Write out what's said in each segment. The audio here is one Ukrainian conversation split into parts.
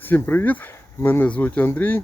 Всім привіт! Мене звуть Андрій.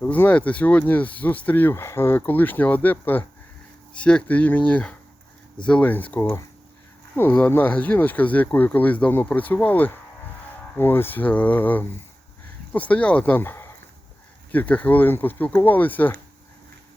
Ви знаєте, сьогодні зустрів е, колишнього адепта секти імені Зеленського. Ну, одна жіночка, з якою колись давно працювали. Ось е, постояла там, кілька хвилин поспілкувалися.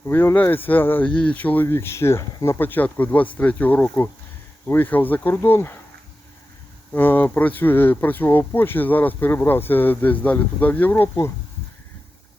Виявляється, її чоловік ще на початку 23-го року виїхав за кордон. Е, Працює, працював в Польщі, зараз перебрався десь далі туди в Європу.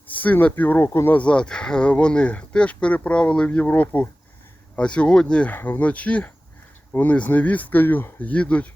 Сина півроку назад е, вони теж переправили в Європу. А сьогодні вночі вони з невісткою їдуть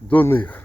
до них.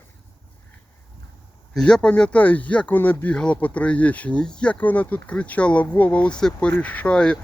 Я пам'ятаю, як вона бігала по Троєщині, як вона тут кричала, Вова усе порішає.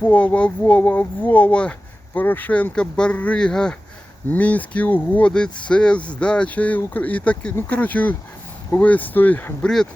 Вова, Вова, Вова, Порошенка, Барига, Мінські угоди, це здача і таке. Ну, коротше, увесь той бред,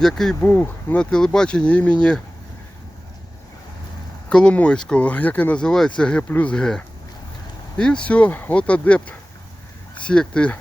який був на телебаченні імені Коломойського, яке називається Г плюс Г. І все, от адепт секти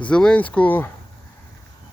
Зеленського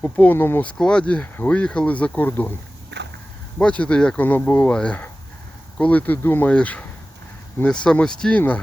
у повному складі виїхали за кордон. Бачите, як воно буває? Коли ти думаєш не самостійно,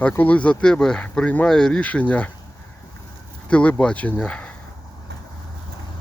а коли за тебе приймає рішення телебачення.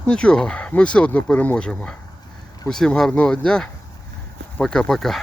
Нічого, ми все одно переможемо. Усім гарного дня. Пока-пока.